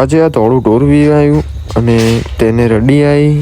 આજે આ થોડું ટોરવી આવ્યું અને તેને રડી આવી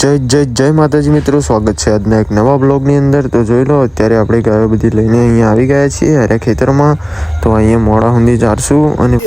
જય જય જય માતાજી મિત્રો, સ્વાગત છે આજના એક નવા બ્લોગની અંદર. તો જોઈ લો, અત્યારે આપણે ગાયો બધી લઈને અહીંયા આવી ગયા છીએ અરે ખેતરમાં. તો અહીંયા મોડા સુધી ચારશું અને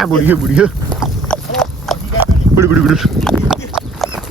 આ બુડીએ બુડીએ બુડી બુડી બુડી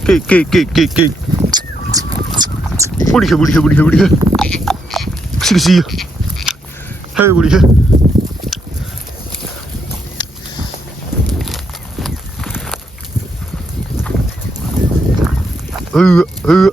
કે કે કે કે કે. બુડી બુડીએ બુડી બુડીએ સી સી હે ooh, ooh.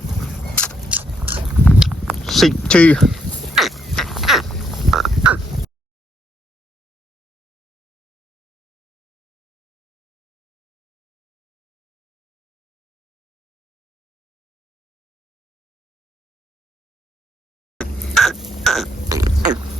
Seat two.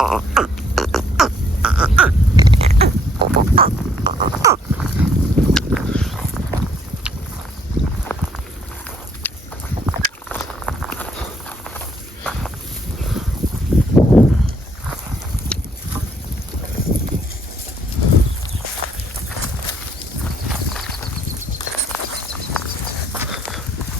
Uh-uh.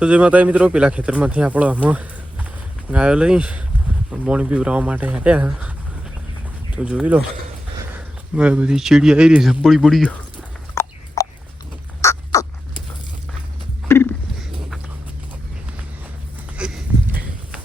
તો જે માતા મિત્રો, પેલા ખેતરમાંથી આપણો આમાં ગાયો લઈ પાણી પીવરાવા માટે હટ્યા તો જોઈ લો, ગાય બધી ચીડી આવી રહી છે, બળી બળી.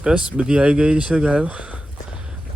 બસ બધી આવી ગઈ છે ગાયો.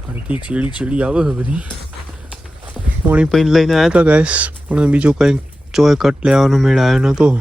અડધી ચીડી ચીડી આવે છે બધી. પોણી પૈન લઈને આવ્યા હતા ગાયસ પણ બીજો કંઈક ચોય કટ લેવાનો મેળ આવ્યો નહોતો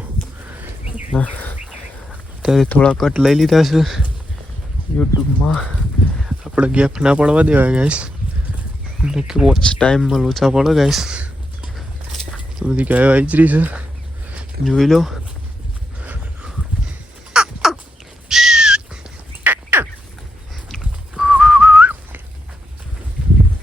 ના. અત્યારે થોડા કટ લઈ લીધા છે. યુટ્યુબમાં. આપણે ગેપ ના પડવા દેવાય ગાઈસ એટલે કે વોચ ટાઈમમાં લોચા પડે ગાઈસ તો બધી ગાયો આવી જ રહી છે. જોઈ લો.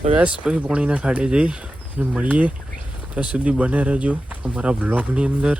ગાઈસ પછી પોણીના ખાડે જઈ મળીએ. ત્યાં સુધી બને રહેજો અમારા બ્લોગની અંદર.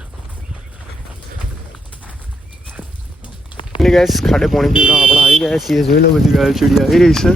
એટલે ગાઈસ ખાડે પાણી પીવડા આપણે આવી ગયા છીએ જોઈ લો બધી ગાયો ચીડી આવી રહી છે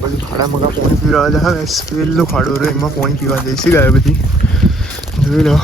બધી ખાડા મગા પાણી પીવડા જાય ગાઈસ પેલો ખાડો રહ્યો એમાં પાણી પીવા જઈશી ગાયો બધી જોઈ લો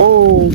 ઓ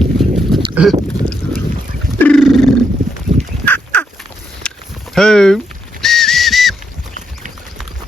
હે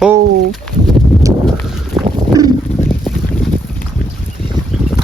ઓ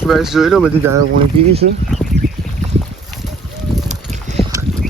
ગાઈસ જોઈ લો બધી ગાયો પાણી પીવી છે મોડી મોડી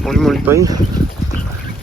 પઈ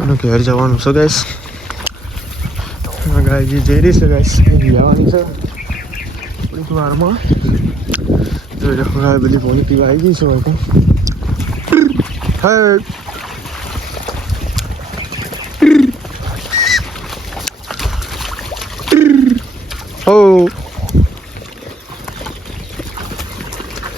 અને ઘેર જવાનું છે ગાઈસ આ ગાય જે જઈ રહી છે ગાઈસ એ જવાની છે. થોડીક વારમાં. જોઈ લો ગાય બધી પાણી પીવા આવી ગઈ છે હવે તો હે.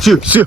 Shoo, shoo.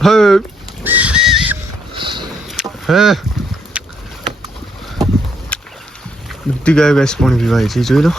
Hey. હે બધી ગાયો ગેસ પાણી પીવાય છે જોઈ લો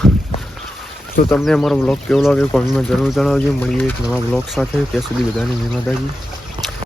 તો તમને અમારો બ્લોગ કેવો લાગ્યો કોમેન્ટમાં જરૂર જણાવજો મળીએ એક નવા બ્લોગ સાથે ત્યાં સુધી બધાને જય માતાજી